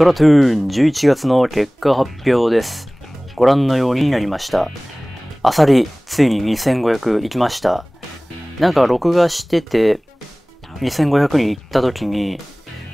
プラトゥーン11月の結果発表です。ご覧のようになりました。アサリ、ついに2500行きました。なんか録画してて、2500に行った時に、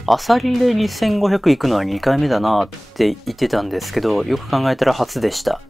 アサリで2500行くのは2回目だなって言ってたんですけど、よく考えたら初でした。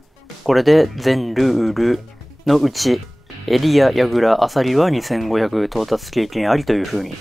これで全ルールのうち、エリア、ヤグラ、アサリは2500到達経験ありという風に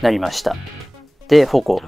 なりました。で、フォコ、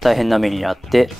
大変な目にあって、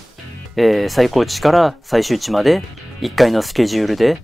えー最高値から最終値まで1回のスケジュールで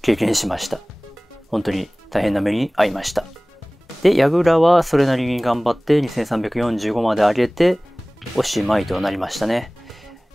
経験しました。本当に大変な目に遭いました。で、ヤグラはそれなりに頑張って2345まで上げて、おしまいとなりましたね。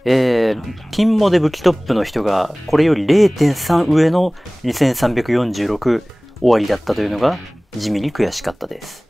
えー、ピンモで武器トップの人がこれより0.3上の2346終わりだったというのが地味に悔しかったです。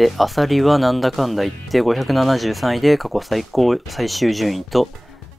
で、アサリはなんだかんだ言って573位で過去最高最終順位と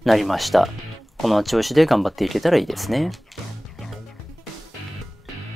なりました。この調子で頑張っていけたらいいですね。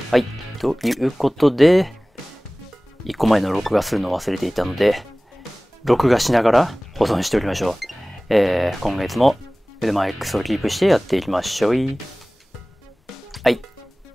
はい。ということで、1個前の録画するのを忘れていたので、録画しながら保存しておりましょう。えー、今月も腕前 X をキープしてやっていきましょう。はい。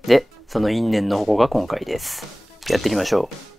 で、その因縁の矛が今回です。やっていきましょう。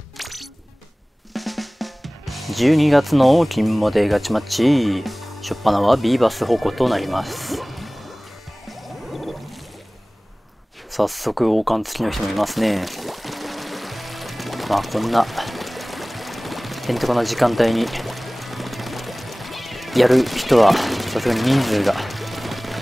12月の金モデガチマッチ。初っ端はビーバス矛となります。早速王冠付きの人もいますね。まあこんな、へんてこな時間帯にやる人はさすがに人数が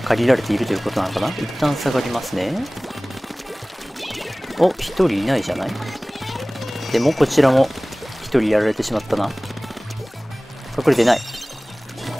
限られているということなのかな一旦下がりますね。お、一人いないじゃないでもこちらも一人やられてしまったな。隠れてない。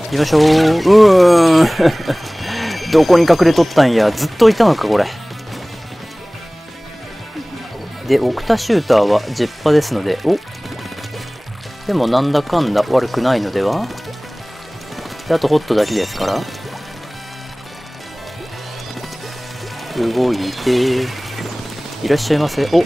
行きましょう。うーん。どこに隠れとったんや。ずっといたのか、これ。で、オクタシューターはジェッパですので、おでもなんだかんだ悪くないのでは？であとホットだけですから。動いて、いらっしゃいませ。お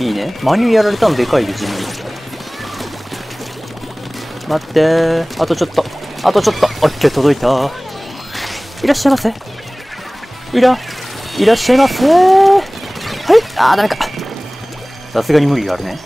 いいね。マニュやられたのでかいよ、地味に。待ってー。あとちょっと。あとちょっと。オッケー、届いた。いらっしゃいませ。いら、いらっしゃいませはい。あー、ダメか。さすがに無理があるね。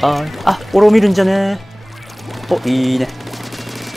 はー。あ、俺を見るんじゃねお、いいね。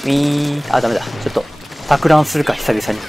ウィーン。あ、ダメだ。ちょっと、錯乱するか、久々に。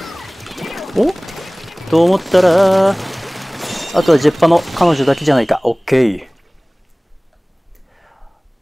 お？と思ったら、あとはジェッパの彼女だけじゃないか。オッケー。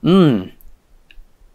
うん。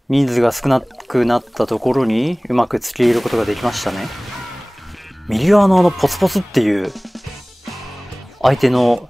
人数が少なくなったところにうまく付け入れることができましたね。右側のあのポツポツっていう相手の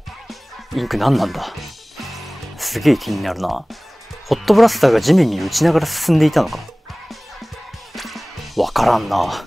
インク何なんだ？すげえ気になるな。ホットブラスターが地面に打ちながら進んでいたのか？わからんな。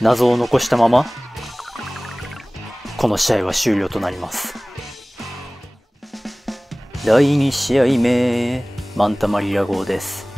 謎を残したまま、この試合は終了となります。第2試合目、マンタマリア号です。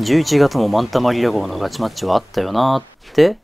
11月もマンタマリア号のガチマッチはあったよなーって、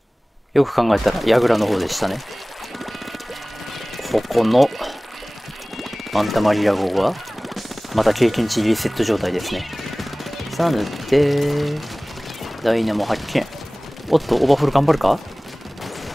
よく考えたらヤグラの方でしたね。ここのマンタマリア号は、また経験値リセット状態ですね。さあ塗って、ダイナモ発見。おっと、オーバーフル頑張るか？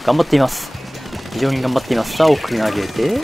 頑張っています。非常に頑張っています。さあ、奥に投げて、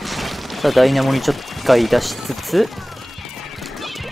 さあ、ダイナモにちょっかい出しつつ、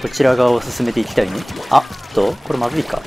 こちら側を進めていきたいね。あと、これまずいか。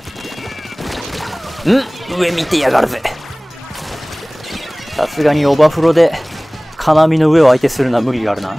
ん上見てやがるぜ。さすがにオバフロで、金網の上を相手するのは無理があるな。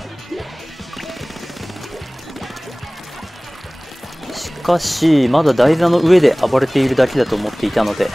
しかし、まだ台座の上で暴れているだけだと思っていたので、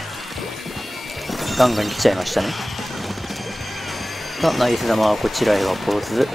ガンガン来ちゃいましたね。さあ、ナイス玉はこちらへはポーズ。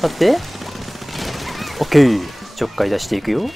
さて、オッケーちょっかい出していくよ。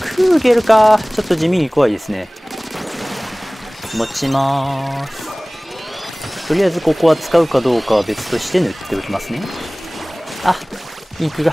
クーゲルか。ちょっと地味に怖いですね。持ちまーす。とりあえずここは使うかどうかは別として塗っておきますね。あ、インクが。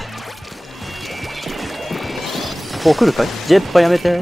こう来るかい？ジェッパやめて。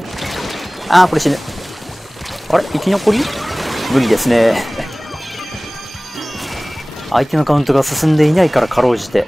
あー、これ死ぬ。あれ？生き残り？無理ですね。相手のカウントが進んでいないからかろうじて。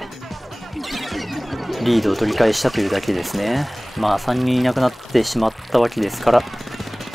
リードを取り返したというだけですね。まあ3人いなくなってしまったわけですから、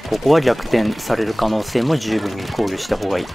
ここは逆転される可能性も十分に考慮した方がいい。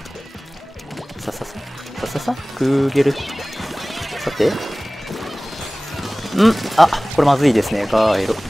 さささ、さささ、くーげる。さて。んあ、これまずいですね。ガーエロ。こ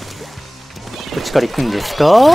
っちから行くんですか？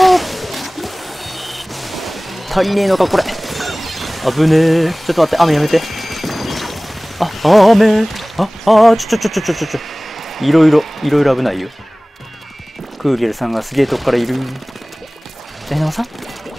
足りねえのか、これ。危ねえ。ちょっと待って、雨やめて。あ、雨。あ、あちょちょちょちょちょちょ。いろいろ、いろいろ危ないよ。クーゲルさんがすげえとこからいる。ダイナモさん？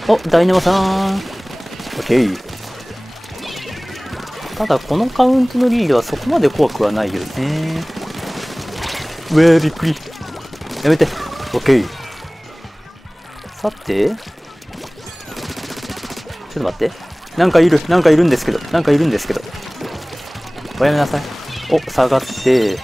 お、ダイナモさん。オッケー。ただ、このカウントのリードはそこまで怖くはないよね。うえー、びっくり。やめて。オッケー。さて。ちょっと待って。なんかいる。なんかいるんですけど。なんかいるんですけど。おやめなさい。お、下がって。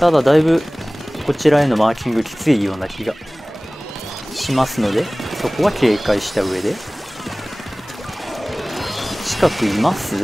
ただ、だいぶ、こちらへのマーキングきついような気がしますので、そこは警戒した上で。近くいます？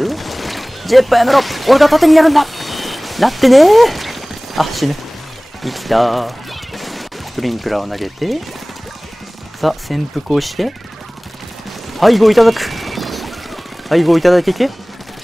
ジェッパやめろ俺が盾になるんだ。なってねあ、死ぬ。生きたスプリンクラーを投げて、さあ、潜伏をして、背後いただく。背後いただいていけ。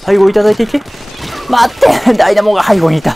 背後いただいていけ。待ってダイナモが背後にいた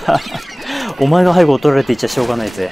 お前が背後を取られていっちゃしょうがないぜ。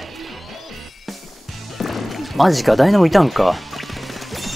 マジか、ダイナモいたんか？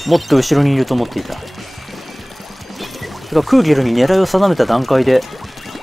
もっと後ろにいると思っていた。てか、クーゲルに狙いを定めた段階で、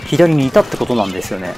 左にいたってことなんですよね。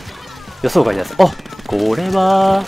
予想外です。あこれは、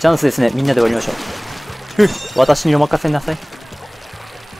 チャンスですね。みんなで終わりましょう。ふっ私にお任せなさい。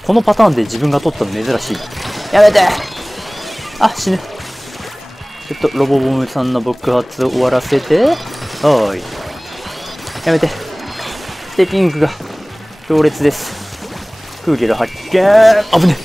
このパターンで自分が取ったの珍しい。やめてあ、死ぬ。ちょっと、ロボボムさんの爆発を終わらせて、はーい。やめて。で、ピンクが強烈です。クーゲル発見危ね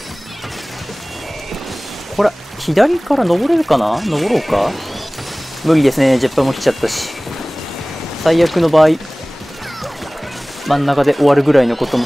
これ、左から登れるかな？登ろうか？無理ですね。ジェッパーも来ちゃったし。最悪の場合、真ん中で終わるぐらいのことも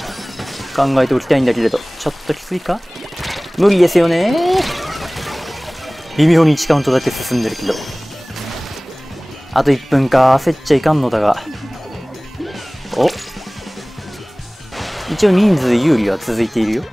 考えておきたいんだけれど、ちょっときついか？無理ですよね微妙に1カウントだけ進んでるけど。あと1分か。焦っちゃいかんのだが。お一応人数有利は続いているよ。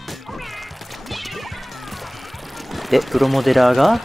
で、プロモデラーが、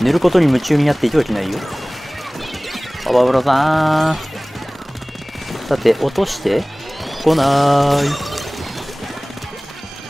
寝ることに夢中になっていてはいけないよ。パパブロさん。さて、落として、来ない。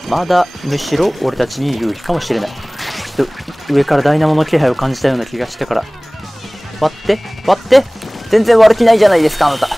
まだ、むしろ俺たちに有利かもしれない。ちょっと、上からダイナモの気配を感じたような気がしたから。割って割って全然悪気ないじゃないですか、あなた。ウ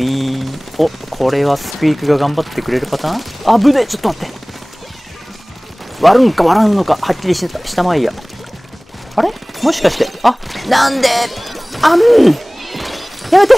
ィーン。お、これはスクイークが頑張ってくれるパターン？あぶねちょっと待って。割るんか割らんのか、はっきりしたしたまえや。あれ？もしかして、あ、なんで？あんやめて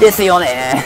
ですよね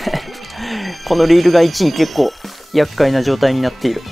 このリールが1に結構厄介な状態になっている。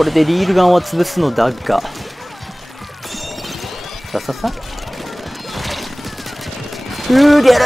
これでリールガンは潰すのだが、さささ？クーゲル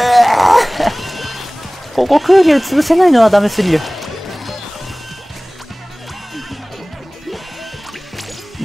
ここクーゲル潰せないのはダメすぎる。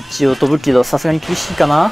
一応飛ぶけどさすがに厳しいかな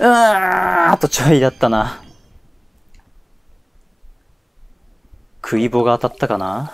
うーん、あとちょいだったな。食い棒が当たったかな？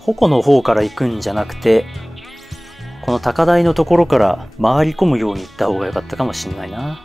矛の方から行くんじゃなくて、この高台のところから回り込むように行った方が良かったかもしんないな。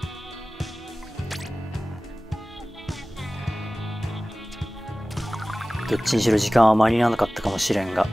どっちにしろ時間は間に合わなかったかもしれんが。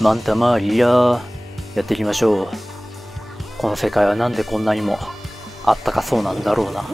マンタマリアやっていきましょう。この世界はなんでこんなにもあったかそうなんだろうな。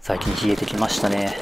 最近冷えてきましたね。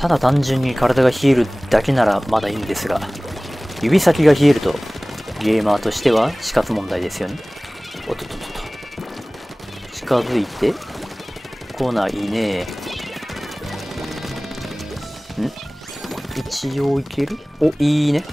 ただ単純に体が冷えるだけならまだいいんですが、指先が冷えるとゲーマーとしては死活問題ですよね。おっとっとっと。近づいて、来ないねん一応いける？お、いいね。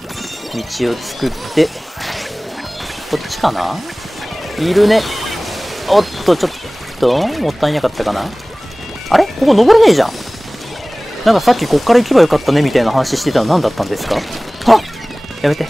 道を作って、こっちかな？いるね。おっと、ちょっと、もったいなかったかな？あれ？ここ登れねえじゃん。なんかさっきこっから行けばよかったねみたいな話してたの何だったんですか？はやめて。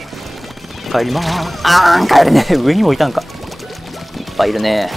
帰りまーす。あーん、帰るね。上にもいたんか。いっぱいいるね。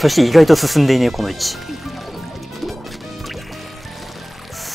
そして意外と進んでいねえ、この位置。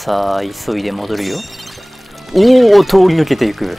さあ、急いで戻るよ。おお、通り抜けていく。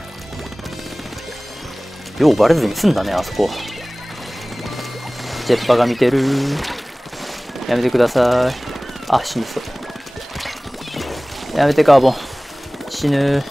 ようバレずに済んだね、あそこ。ジェッパが見てる。やめてください。あ、死にそう。やめて、カーボン。死ぬ。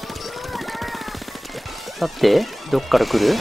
さて、どっから来る？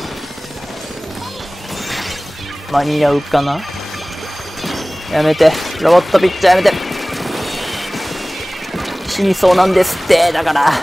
間に合うかな？やめて。ロボットピッチャーやめて。死にそうなんですって、だから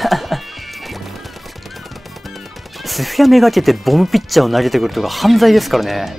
スフィアめがけてボムピッチャーを投げてくるとか犯罪ですからね。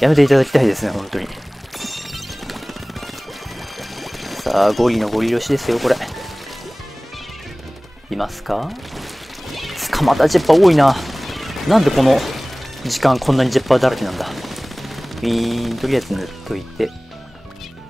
やめていただきたいですね、本当に。さあ、ゴリのゴリ押しですよ、これ。いますか？捕まったジェッパー多いな。なんでこの時間こんなにジェッパーだらけなんだ。ウィーン、とりあえず塗っといて。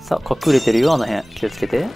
さあ、隠れてるよ、あの辺。気をつけて。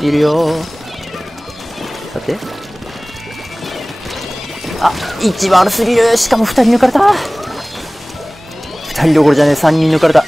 いるよさて。あ、一番悪すぎる。しかも二人抜かれた。二人どころじゃねえ、三人抜かれた。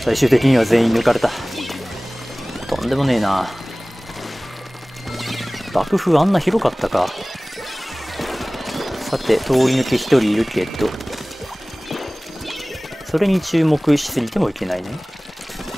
最終的には全員抜かれた。とんでもねえな。爆風あんな広かったか。さて、通り抜け一人いるけど、それに注目しすぎてもいけないね。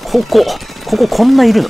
こここここんないるの？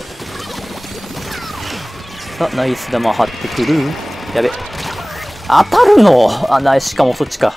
あ、ナイス玉張ってくる。やべ。当たるの？あ、ない、しかもそっちか。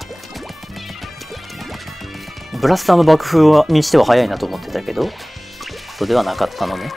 ブラスターの爆風はにしては早いなと思ってたけど、そうではなかったのね。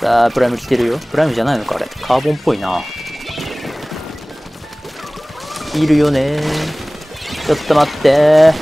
さあ、プライム来てるよ。プライムじゃないのか、あれ。カーボンっぽいな。いるよねちょっと待って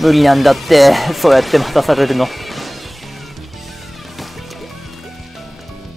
無理なんだって そうやって待たされるの。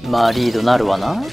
まあリードなるわな。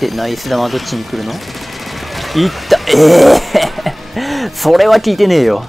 でナイス玉どっちに来るの？いった。ええー、それは聞いてねえよ。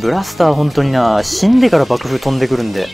ブラスター本当にな。死んでから爆風飛んでくるんで。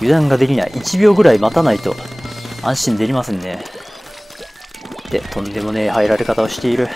油断ができない。1秒ぐらい待たないと。安心できませんね。で、とんでもねえ入られ方をしている。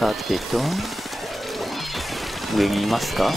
さてと、上にいますか？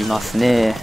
いますね。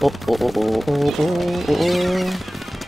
お、お、お、お、お、お、お、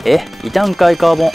え、いたんかい、カーボン。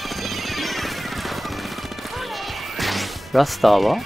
ラスターは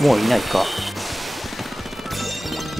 もういないか。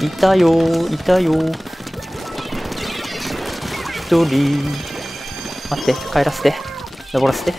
いたよいたよ一人。待って帰らせて。登らせて。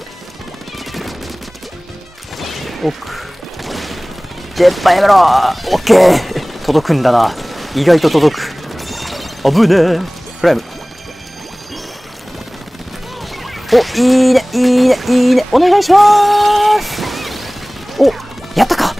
奥。ジェッパーやめろ。オッケー。届くんだな。意外と届く。危ねえ。プライム。おいいねいいねいいね。お願いします。おやったか。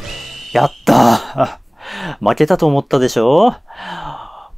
やった。負けたと思ったでしょ。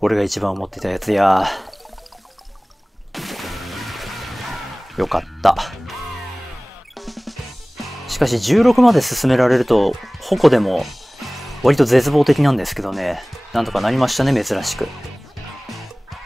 俺が一番思ってたやつや。よかった。しかし16まで進められると、矛でも割と絶望的なんですけどね。なんとかなりましたね、珍しく。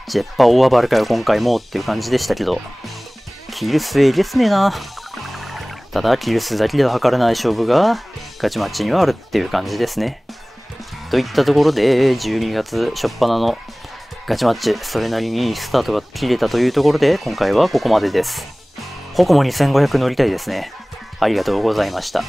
ジェッパ大暴れかよ、今回もっていう感じでしたけど。キルスえげつねえな。ただ、キルスだけでは測れない勝負が、ガチマッチにはあるっていう感じですね。といったところで、12月初っ端のガチマッチ、それなりにスタートが切れたというところで、今回はここまでです。ホコモ2500乗りたいですね。ありがとうございました。